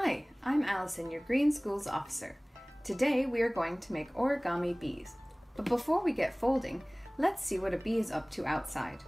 Hi, I'm Allison, your Green Schools officer. Today we are going to make origami bees. But before we get folding, let's see what a bee is up to outside.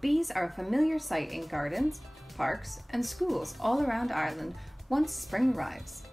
Bees are a familiar sight in gardens, parks, and schools all around Ireland once spring arrives.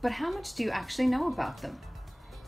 But how much do you actually know about them?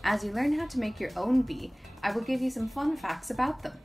As you learn how to make your own bee, I will give you some fun facts about them.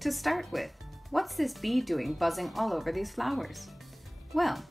To start with, what's this bee doing buzzing all over these flowers? Well,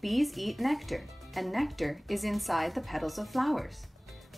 bees eat nectar, and nectar is inside the petals of flowers.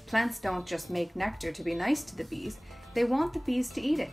Plants don't just make nectar to be nice to the bees, they want the bees to eat it.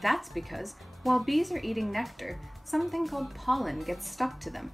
That's because while bees are eating nectar, something called pollen gets stuck to them.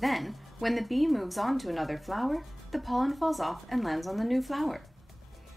Then, when the bee moves on to another flower, the pollen falls off and lands on the new flower.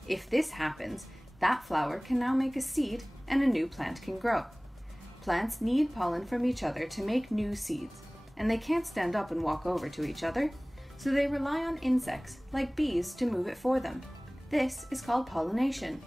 If this happens, that flower can now make a seed and a new plant can grow. Plants need pollen from each other to make new seeds, and they can't stand up and walk over to each other, so they rely on insects, like bees, to move it for them. This is called pollination.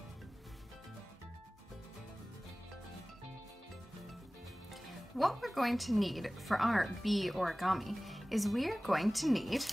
What we're going to need for our bee origami is we're going to need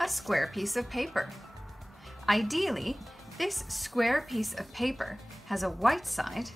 a square piece of paper. Ideally, this square piece of paper has a white side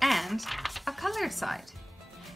and a colored side.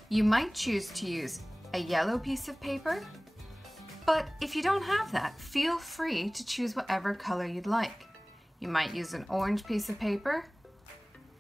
You might choose to use a yellow piece of paper, but if you don't have that, feel free to choose whatever color you'd like. You might use an orange piece of paper,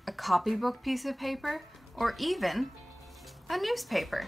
a copybook piece of paper, or even a newspaper.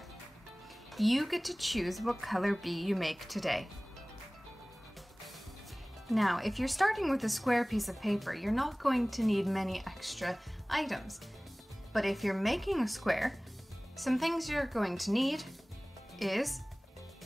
You get to choose what color bee you make today. Now, if you're starting with a square piece of paper, you're not going to need many extra items. But if you're making a square, some things you're going to need is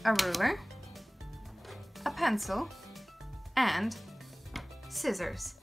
a ruler, pencil, and scissors.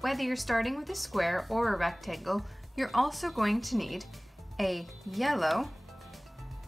Whether you're starting with a square or a rectangle, you're also going to need a yellow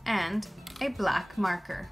and a black marker.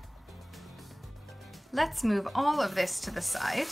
Let's move all of this to the side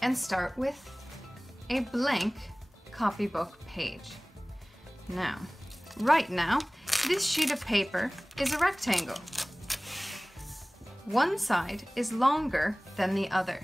and start with a blank copybook page. Now, right now, this sheet of paper is a rectangle. One side is longer than the other.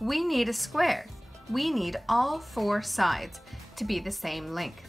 We need a square. We need all four sides to be the same length.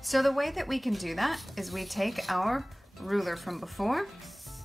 So the way that we can do that is we take our ruler from before,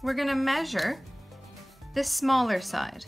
we're gonna measure the smaller side.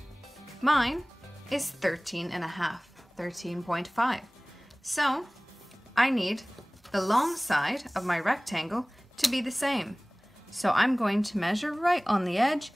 Mine is 13 and a half, 13.5. So I need the long side of my rectangle to be the same. So I'm going to measure right on the edge,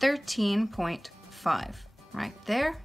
13.5. Right there,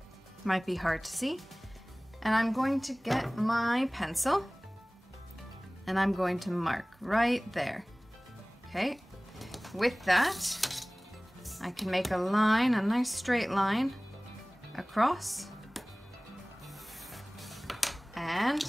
might be hard to see. And I'm going to get my pencil and I'm going to mark right there. Okay, with that, I can make a line, a nice straight line across. And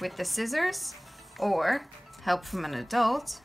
with the scissors or help from an adult,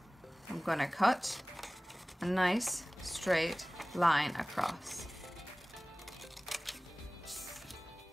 I'm gonna cut a nice straight line across.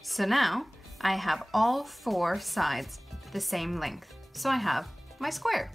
So now I have all four sides the same length. So I have my square.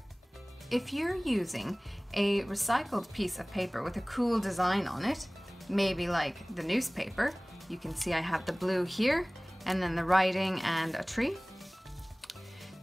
If you're using a recycled piece of paper with a cool design on it, maybe like the newspaper, you can see I have the blue here and then the writing and a tree.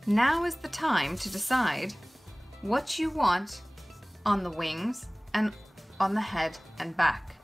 Now is the time to decide what you want on the wings and on the head and back.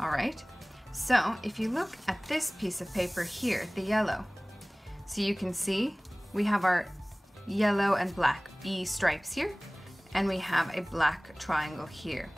All right, so if you look at this piece of paper here, the yellow, so you can see we have our yellow and black bee stripes here, and we have a black triangle here.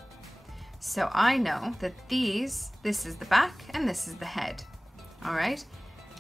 So I know that these, this is the back and this is the head. All right.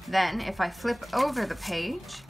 Then if I flip over the page,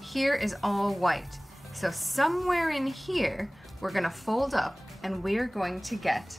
here is all white. So somewhere in here, we're gonna fold up and we're going to get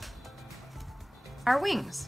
our wings.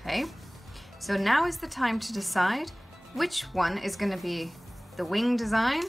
Okay. So now is the time to decide which one is gonna be the wing design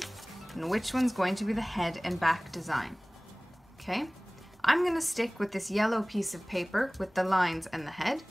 and which one's going to be the head and back design. Okay, I'm gonna stick with this yellow piece of paper with the lines and the head,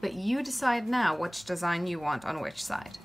but you decide now which design you want on which side.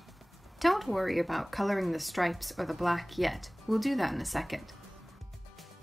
Don't worry about coloring the stripes or the black yet, we'll do that in a second.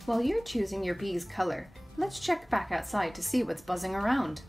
While you're choosing your bee's color, let's check back outside to see what's buzzing around.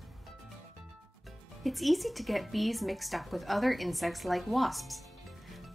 It's easy to get bees mixed up with other insects like wasps.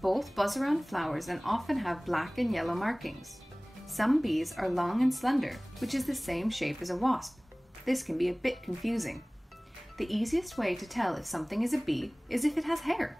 Both buzz around flowers and often have black and yellow markings. Some bees are long and slender, which is the same shape as a wasp. This can be a bit confusing. The easiest way to tell if something is a bee is if it has hair.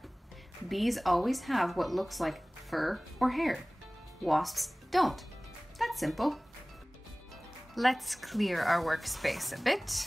Bees always have what looks like fur or hair. Wasps don't. That's simple. Let's clear our workspace a bit.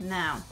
Now,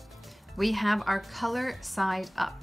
we have our color side up.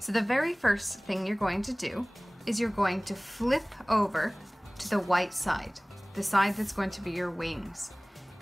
So the very first thing you're going to do is you're going to flip over to the white side, the side that's going to be your wings.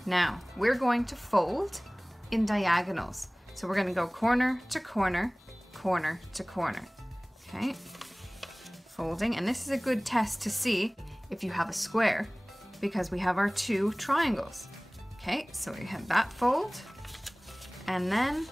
Now, we're going to fold in diagonals. So we're going to go corner to corner, corner to corner. Okay, folding. And this is a good test to see if you have a square because we have our two triangles. Okay, so we have that fold and then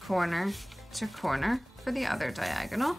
corner to corner for the other diagonal.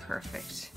Perfect.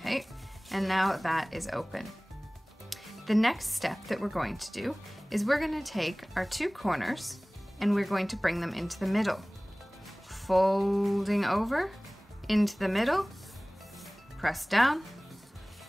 Okay, and now that is open. The next step that we're going to do is we're going to take our two corners and we're going to bring them into the middle. Folding over into the middle, press down,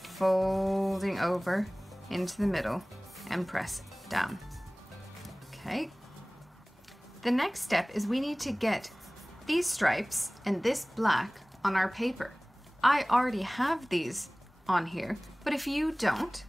folding over into the middle and press down. Okay. The next step is we need to get these stripes and this black on our paper. I already have these on here, but if you don't,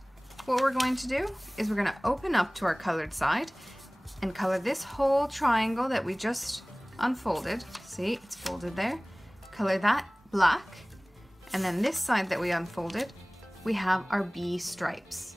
what we're going to do is we're going to open up to our colored side and color this whole triangle that we just unfolded. See, it's folded there. Color that black. And then this side that we unfolded, we have our bee stripes.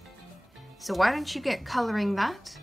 So why don't you get coloring that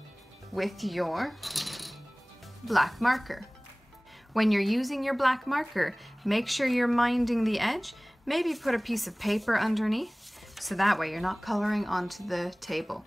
with your black marker. When you're using your black marker, make sure you're minding the edge. Maybe put a piece of paper underneath so that way you're not coloring onto the table.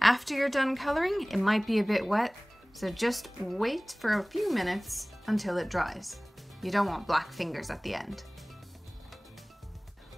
After you're done coloring, it might be a bit wet, so just wait for a few minutes until it dries. You don't want black fingers at the end.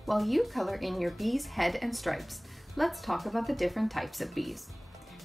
While you color in your bee's head and stripes, let's talk about the different types of bees.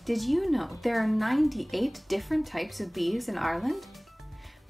Did you know there are 98 different types of bees in Ireland?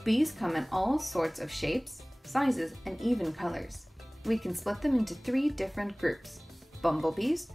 Bees come in all sorts of shapes, sizes, and even colors. We can split them into three different groups bumblebees,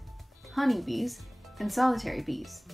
honeybees, and solitary bees.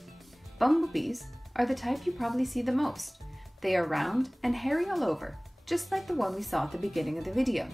Bumblebees are the type you probably see the most. They are round and hairy all over, just like the one we saw at the beginning of the video.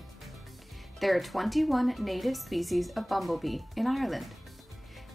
There are 21 native species of bumblebee in Ireland.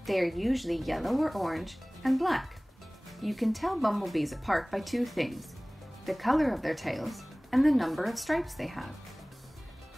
They are usually yellow or orange and black. You can tell bumblebees apart by two things the color of their tails and the number of stripes they have.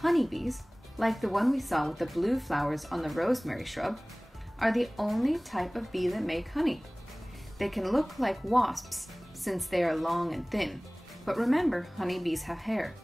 Honeybees, like the one we saw with the blue flowers on the rosemary shrub, are the only type of bee that make honey. They can look like wasps since they are long and thin, but remember honeybees have hair.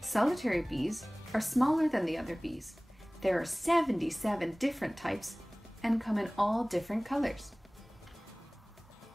Solitary bees are smaller than the other bees. There are 77 different types and come in all different colors.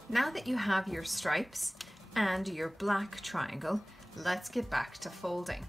Now that you have your stripes and your black triangle, let's get back to folding.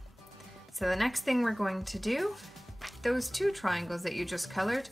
So the next thing we're going to do, those two triangles that you just colored,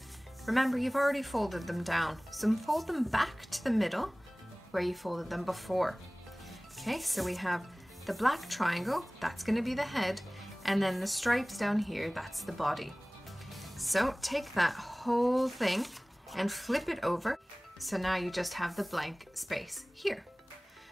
remember you've already folded them down, so fold them back to the middle where you folded them before. Okay, so we have the black triangle, that's going to be the head, and then the stripes down here, that's the body. So take that whole thing and flip it over so now you just have the blank space here.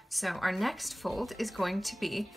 So our next fold is going to be,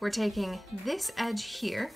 we're taking this edge here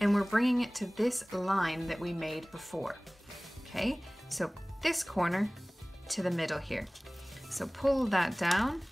and we're bringing it to this line that we made before. Okay, so this corner to the middle here. So pull that down.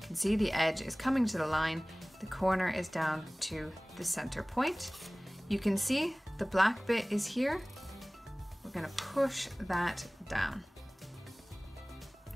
You can see the edge is coming to the line. The corner is down to the center point. You can see the black bit is here. We're gonna push that down.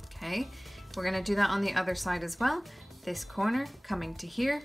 Okay, we're gonna do that on the other side as well. This corner coming to here,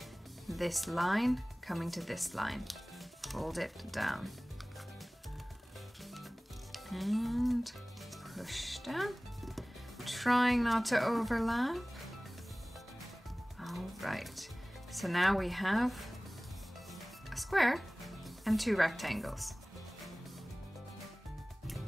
this line coming to this line. Fold it down. And push down. Trying not to overlap. All right, so now we have a square and two rectangles.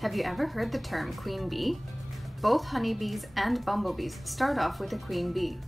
Have you ever heard the term queen bee? Both honeybees and bumblebees start off with a queen bee.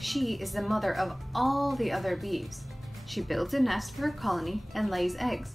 She is the mother of all the other bees. She builds a nest for her colony and lays eggs.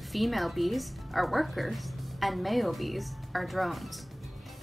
Female bees are workers and male bees are drones.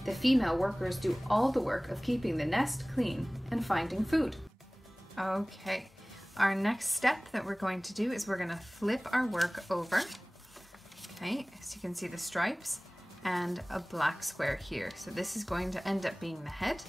The female workers do all the work of keeping the nest clean and finding food. Okay, our next step that we're going to do is we're going to flip our work over. Okay, so you can see the stripes and a black square here. So this is going to end up being the head.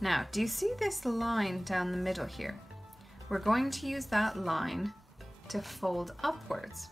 Now, do you see this line down the middle here? We're going to use that line to fold upwards.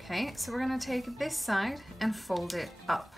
Okay, so we're going to take this side and fold it up.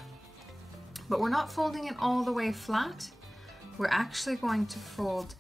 But we're not folding it all the way flat. We're actually going to fold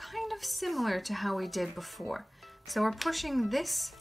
kind of similar to how we did before. So we're pushing this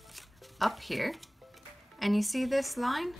up here and you see this line?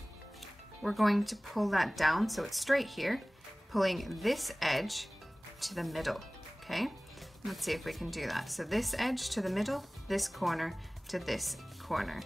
We're going to pull that down so it's straight here, pulling this edge to the middle, okay? Let's see if we can do that. So this edge to the middle, this corner to this corner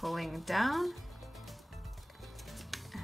pulling down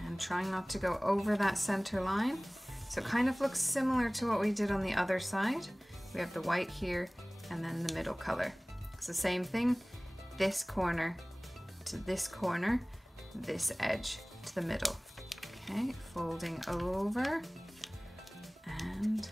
and trying not to go over that center line. So it kind of looks similar to what we did on the other side. We have the white here and then the middle color. It's the same thing, this corner to this corner, this edge to the middle. Okay, folding over and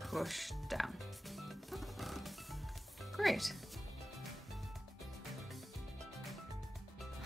push down. Great.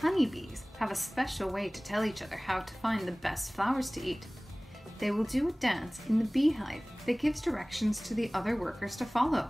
Honeybees have a special way to tell each other how to find the best flowers to eat. They will do a dance in the beehive that gives directions to the other workers to follow.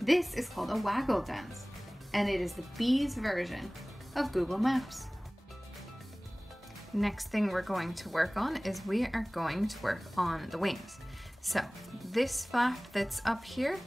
This is called a waggle dance, and it is the bees' version of Google Maps. Next thing we're going to work on is we are going to work on the wings. So this flap that's up here,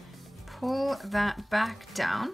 pull that back down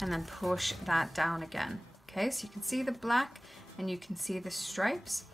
and then push that down again. Okay, so you can see the black and you can see the stripes.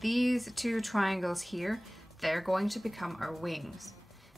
These two triangles here, they're going to become our wings.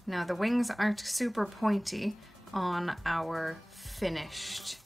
Now the wings aren't super pointy on our finished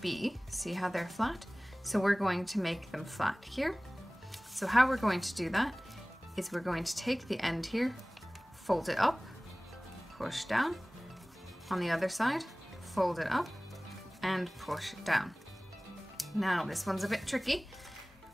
bee. See how they're flat? So we're going to make them flat here. So how we're going to do that is we're going to take the end here, fold it up, push down. On the other side, fold it up and push it down. Now this one's a bit tricky.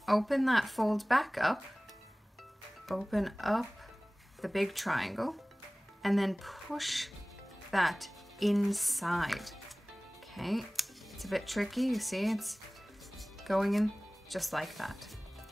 Open that fold back up, open up the big triangle, and then push that inside. Okay, it's a bit tricky, you see it's going in just like that.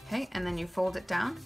Okay, and then you fold it down.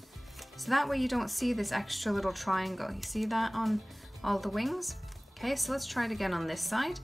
So that way you don't see this extra little triangle. You see that on all the wings? Okay, so let's try it again on this side.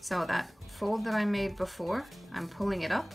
So that fold that I made before, I'm pulling it up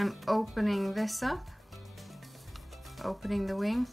I'm opening this up, opening the wing,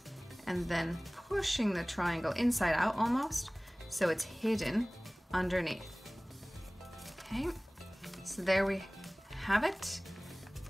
and then pushing the triangle inside out almost, so it's hidden underneath. Okay, so there we have it.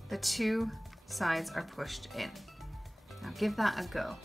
The two sides are pushed in. Now give that a go.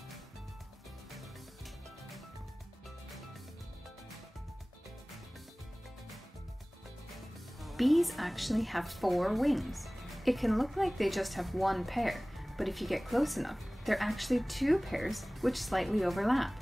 Bees actually have four wings. It can look like they just have one pair, but if you get close enough, they're actually two pairs which slightly overlap.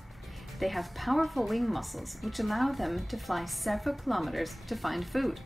They have powerful wing muscles which allow them to fly several kilometers to find food.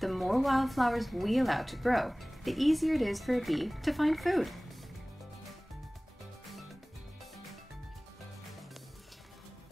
The more wildflowers we allow to grow, the easier it is for a bee to find food.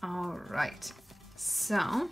All right, so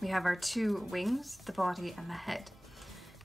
we have our two wings, the body and the head.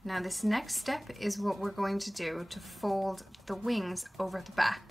Now this next step is what we're going to do to fold the wings over the back.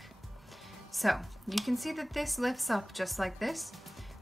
So you can see that this lifts up just like this.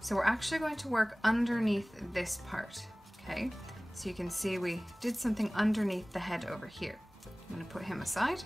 So we're actually going to work underneath this part, okay? So you can see we did something underneath the head over here. I'm gonna put him aside.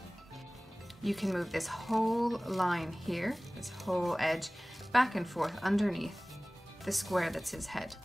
You can move this whole line here, this whole edge, back and forth underneath the square that's his head.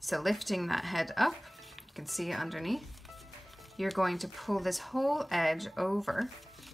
So lifting that head up, you can see underneath, you're going to pull this whole edge over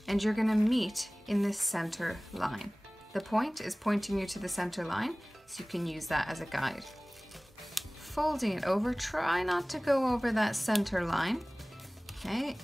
and you're gonna meet in this center line. The point is pointing you to the center line, so you can use that as a guide. Folding it over, try not to go over that center line. Okay,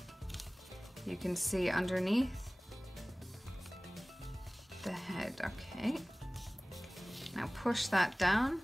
you can see underneath the head, Okay. Now push that down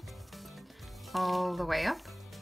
all the way up.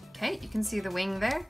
Okay, you can see the wing there.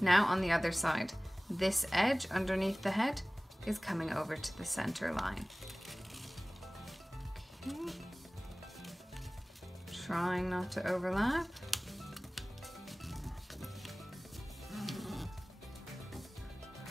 Now on the other side, this edge underneath the head is coming over to the center line. Okay. Trying not to overlap.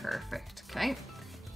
Perfect, okay.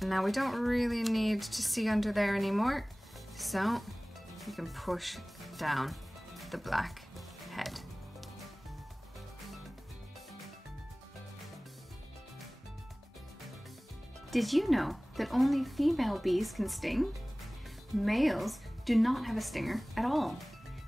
Now we don't really need to see under there anymore, so you can push down the black head. Did you know that only female bees can sting? Males do not have a stinger at all.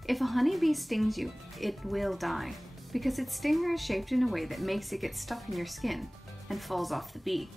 If a honeybee stings you, it will die because its stinger is shaped in a way that makes it get stuck in your skin and falls off the bee.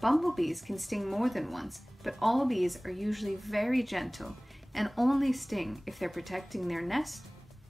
Bumblebees can sting more than once, but all bees are usually very gentle and only sting if they're protecting their nest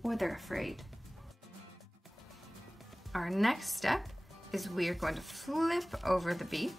or they're afraid. Our next step is we're going to flip over the bee.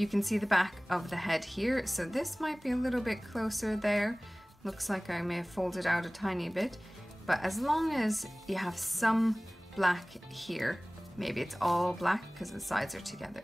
You can see the back of the head here, so this might be a little bit closer there. Looks like I may have folded out a tiny bit, but as long as you have some black here, maybe it's all black because the sides are together.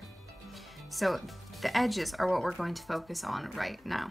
So the edges are what we're going to focus on right now.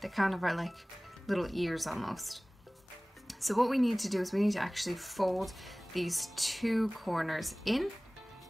They kind of are like little ears almost. So what we need to do is we need to actually fold these two corners in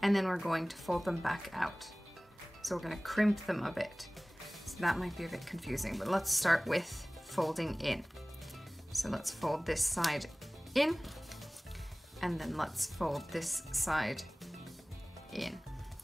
and then we're going to fold them back out. So we're to crimp them a bit. So that might be a bit confusing, but let's start with folding in. So let's fold this side in and then let's fold this side in.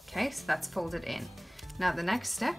Okay, so that's folded in. Now the next step,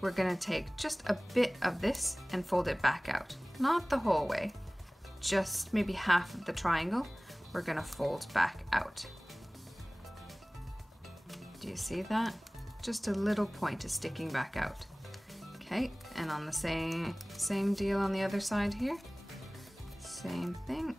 we're gonna take just a bit of this and fold it back out. Not the whole way, just maybe half of the triangle, we're gonna fold back out. Do you see that? Just a little point is sticking back out. Okay, and on the same, same deal on the other side here. Same thing.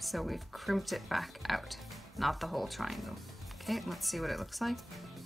So we've crimped it back out, not the whole triangle. Okay, let's see what it looks like.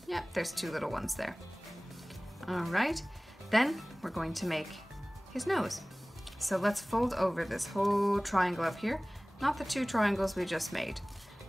Yep, there's two little ones there. All right, then we're going to make his nose. So let's fold over this whole triangle up here, not the two triangles we just made,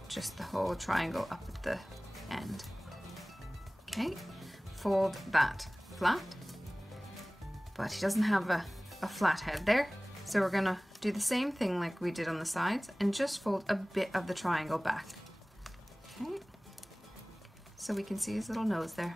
just the whole triangle up at the end. Okay, fold that flat, but he doesn't have a, a flat head there, so we're gonna do the same thing like we did on the sides and just fold a bit of the triangle back. Okay so we can see his little nose there.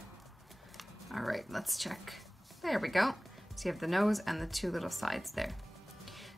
All right, let's check. There we go. So you have the nose and the two little sides there.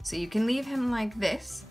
So you can leave him like this,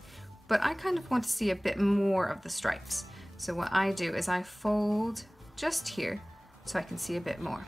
but I kind of want to see a bit more of the stripes. So what I do is I fold just here so I can see a bit more.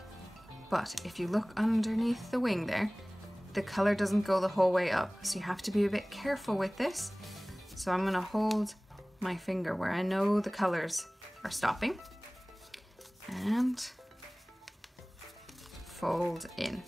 But if you look underneath the wing there, the color doesn't go the whole way up. So you have to be a bit careful with this. So I'm gonna hold my finger where I know the colors are stopping and fold in.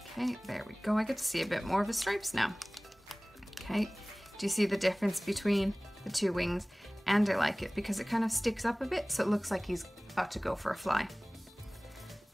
Okay, there we go. I get to see a bit more of the stripes now. Okay, do you see the difference between the two wings? And I like it because it kind of sticks up a bit, so it looks like he's about to go for a fly.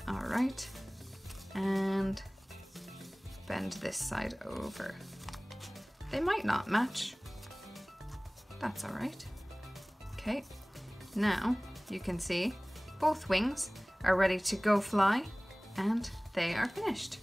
All right, and bend this side over. They might not match. That's all right. Okay, now you can see both wings are ready to go fly and they are finished.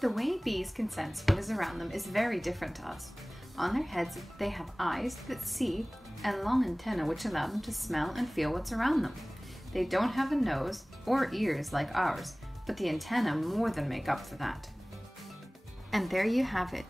The way bees can sense what is around them is very different to us. On their heads, they have eyes that see and long antennae which allow them to smell and feel what's around them. They don't have a nose or ears like ours, but the antennae more than make up for that. And there you have it.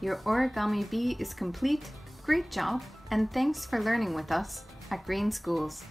Your origami bee is complete. Great job, and thanks for learning with us at Green Schools.